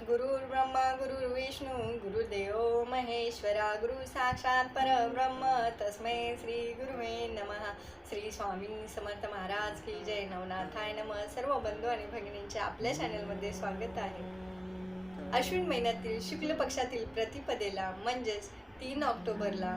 गुरुर् ब्रह्मा गुरुर्विष्णू गुरुदेव महेश्वरा गुरु साक्षात परब्रह्म. तस्मै श्री गुरुवे नमः. श्री स्वामी समर्थ महाराज की जय. नवनाथाय नम. सर्व बंधू आणि भगिनींचे आपल्या चॅनलमध्ये स्वागत आहे. अश्विन महिन्यातील शुक्ल पक्षातील प्रतिपदेला म्हणजेच तीन ऑक्टोबरला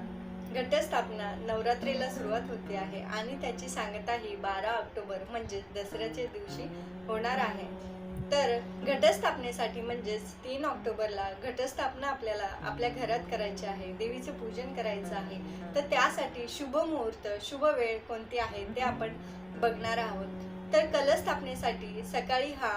घटस्थापना नवरात्रीला सुरुवात होते आहे आणि त्याची सांगता ही बारा ऑक्टोबर म्हणजेच दसऱ्याच्या दिवशी होणार आहे. तर घटस्थापनेसाठी म्हणजेच तीन ऑक्टोबरला घटस्थापना आपल्याला आपल्या घरात करायची आहे देवीचं पूजन करायचं आहे. तर त्यासाठी शुभ मुहूर्त शुभ वेळ कोणती आहे ते आपण बघणार आहोत. तर कलस्थापनेसाठी सकाळी हा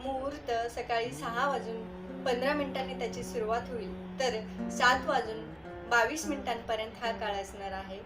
मुहूर्त सकाळी सहा वाजून पंधरा मिनिटांनी त्याची सुरुवात होईल. तर सात वाजून बावीस मिनिटांपर्यंत हा काळ असणार आहे.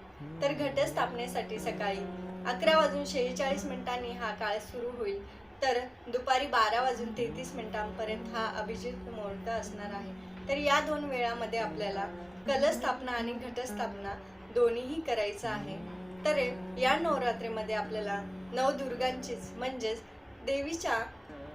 तर घटस्थापनेसाठी सकाळी अकरा वाजून शेहेचाळीस मिनिटांनी हा काळ सुरू होईल. तर दुपारी बारा वाजून तेहतीस मिनिटांपर्यंत हा अभिजित मुहूर्त असणार आहे. तर या दोन वेळामध्ये आपल्याला कलस्थापना आणि घटस्थापना दोन्हीही करायचं आहे. तर या नवरात्रीमध्ये आपल्याला नवदुर्गांचीच म्हणजेच देवीच्या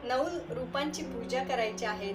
नऊ रूपांची पूजा करायची आहे.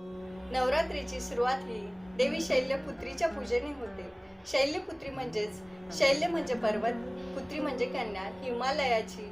नवरात्रीची सुरुवात ही देवी शैल्यपुत्रीच्या पूजेने होते. शैल्यपुत्री म्हणजेच शैल्य म्हणजे पर्वत पुत्री म्हणजे कन्या हिमालयाची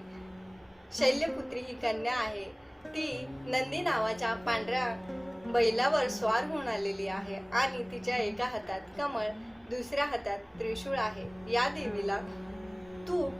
शैल्यपुत्री ही कन्या आहे. ती नंदी नावाच्या पांढऱ्या बैलावर स्वार होऊन आलेली आहे आणि तिच्या एका हातात कमळ दुसऱ्या हातात त्रिशूळ आहे. या देवीला तूप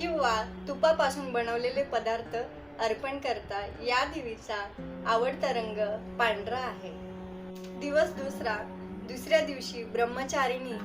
किंवा तुपापासून बनवलेले पदार्थ अर्पण करता या देवीचा आवडता रंग पांढरा आहे. दिवस दुसरा दुसऱ्या दिवशी ब्रह्मचारिणी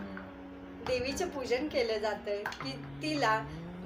देवीचं पूजन केलं जातं की तिला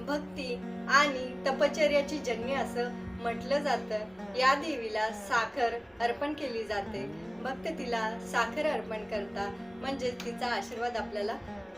भक्ती आणि तपचर्याची जन्य असं म्हटलं जातं. या देवीला साखर अर्पण केली जाते. भक्त तिला साखर अर्पण करता म्हणजेच तिचा आशीर्वाद आपल्याला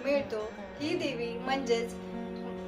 मिळतो. ही देवी म्हणजेच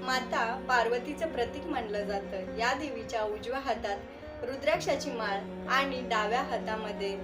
माता पार्वतीचं प्रतीक मानलं जातं. या देवीच्या उजव्या हातात रुद्राक्षाची माळ आणि डाव्या हातामध्ये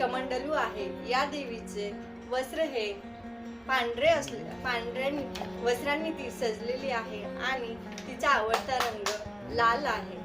कमंडलू आहे. या देवीचे वस्त्र हे पांढरे असले पांढऱ्या वस्त्रांनी ती सजलेली आहे आणि तिचा आवडता रंग लाल आहे.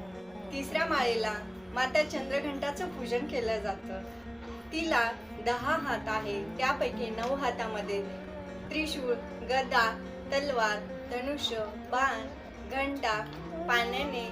तिसऱ्या माळेला माता चंद्रघंटाचं पूजन केलं जातं. तिला दहा हात आहे त्यापैकी नऊ हातामध्ये त्रिशूळ गदा तलवार धनुष्य बाण घंटा पाण्याने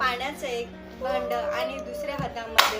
पाण्याचं एक भांड आणि दुसऱ्या हातामध्ये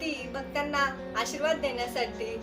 ती भक्तांना आशीर्वाद देण्यासाठी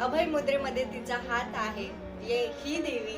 अभय मुद्रेमध्ये तिचा हात आहे. ये ही देवी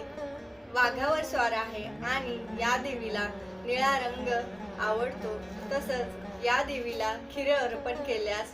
वाघावर स्वार आहे आणि या देवीला निळा रंग आवडतो. तसंच या देवीला खीर अर्पण केल्यास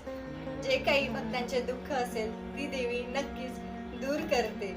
जे काही भक्तांचे दुःख असेल ती देवी नक्कीच दूर करते.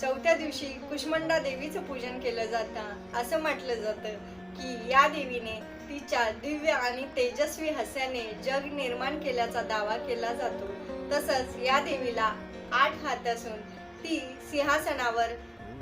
चौथ्या दिवशी कुष्मंडा देवीचं पूजन केलं जातं. असं म्हटलं जातं की या देवीने तिच्या दिव्य आणि तेजस्वी हास्याने जग निर्माण केल्याचा दावा केला जातो. तसंच या देवीला आठ हात असून ती सिंहासनावर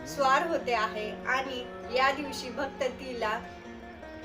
स्वार होते आहे आणि या दिवशी भक्त तिला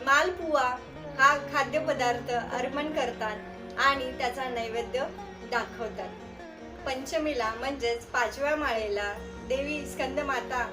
मालपुवा हा खाद्यपदार्थ अर्पण करतात आणि त्याचा नैवेद्य दाखवतात. पंचमीला म्हणजेच पाचव्या माळेला देवी स्कंदमाता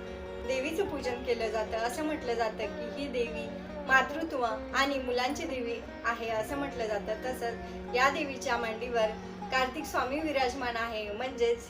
देवीचं पूजन केलं जातं. असं म्हटलं जातं की ही देवी मातृत्व आणि मुलांची देवी आहे असं म्हटलं जातं. तसंच या देवीच्या मांडीवर कार्तिक स्वामी विराजमान आहे. म्हणजेच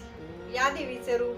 या देवीचं रूप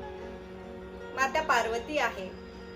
माता पार्वती आहे.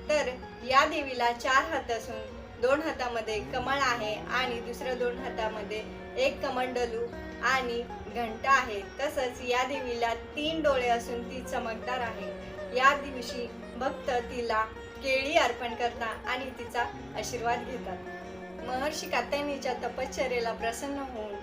तर या देवीला चार हात असून दोन हातामध्ये कमळ आहे आणि दुसऱ्या दोन हातामध्ये एक कमंडलू आणि घंटा आहे. तसंच या देवीला तीन डोळे असून ती चमकदार आहे. या दिवशी भक्त तिला केळी अर्पण करतात आणि तिचा आशीर्वाद घेतात. महर्षी कात्यायनीच्या तपश्चर्याला प्रसन्न होऊन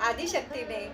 आदिशक्तीने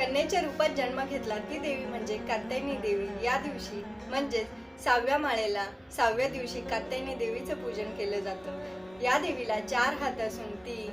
कन्येच्या रूपात जन्म घेतला ती देवी म्हणजे कात्यायनी देवी. या दिवशी म्हणजेच सहाव्या माळेला सहाव्या दिवशी कात्यायनी देवीचं पूजन केलं जातं. या देवीला चार हात असून ती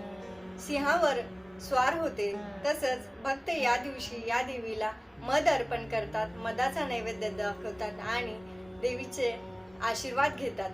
सिंहावर स्वार होते. तसंच भक्त या दिवशी या देवीला मध अर्पण करतात मधाचा नैवेद्य दाखवतात आणि देवीचे आशीर्वाद घेतात.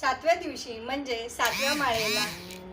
सातव्या दिवशी म्हणजे सातव्या माळेला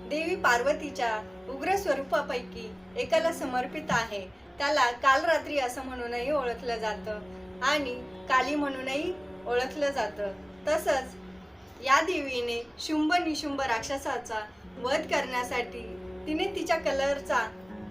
देवी पार्वतीच्या उग्र स्वरूपापैकी एकाला समर्पित आहे. त्याला कालरात्री असं म्हणूनही ओळखलं जातं. आणि काली म्हणूनही ओळखलं जातं. तसंच या देवीने शुंभ निशुंभ राक्षसाचा वध करण्यासाठी तिने तिच्या कलरचा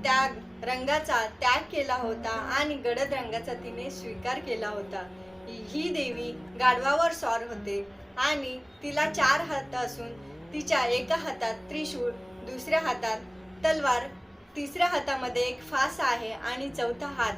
त्याग रंगाचा त्याग केला होता आणि गडद रंगाचा तिने स्वीकार केला होता. ही देवी गाढवावर स्वार होते आणि तिला चार हात असून तिच्या एका हातात त्रिशूळ दुसऱ्या हातात तलवार तिसऱ्या हातामध्ये एक फास आहे आणि चौथा हात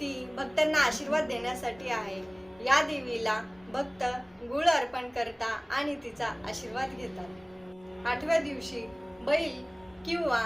ती भक्तांना आशीर्वाद देण्यासाठी आहे. या देवीला भक्त गुळ अर्पण करता आणि तिचा आशीर्वाद घेतात. आठव्या दिवशी बैल किंवा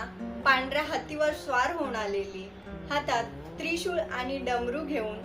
पांढऱ्या हत्तीवर स्वार होऊन आलेली हातात त्रिशूळ आणि डमरू घेऊन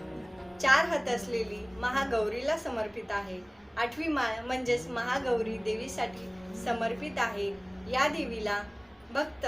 चार हात असलेली महागौरीला समर्पित आहे. आठवी मा म्हणजेच महागौरी देवीसाठी समर्पित आहे. या देवीला भक्त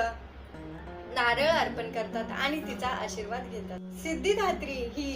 नारळ अर्पण करतात आणि तिचा आशीर्वाद घेतात. सिद्धिदात्री ही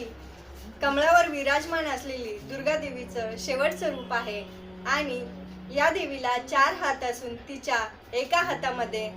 कमळावर विराजमान असलेली दुर्गा देवीचं शेवटचं रूप आहे आणि या देवीला चार हात असून तिच्या एका हातामध्ये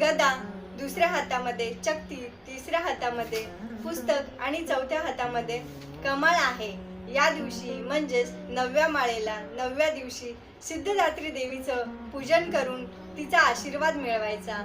गदा दुसऱ्या हातामध्ये चक्ती तिसऱ्या हातामध्ये पुस्तक आणि चौथ्या हातामध्ये कमळ आहे. या दिवशी म्हणजेच नवव्या माळेला नवव्या दिवशी सिद्धदात्री देवीचं पूजन करून तिचा आशीर्वाद मिळवायचा.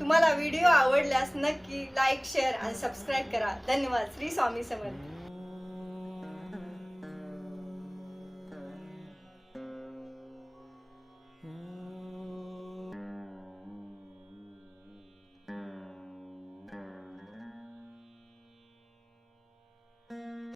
तुम्हाला व्हिडिओ आवडल्यास नक्की लाईक शेअर आणि सबस्क्राईब करा. धन्यवाद. श्री स्वामी समर्थ.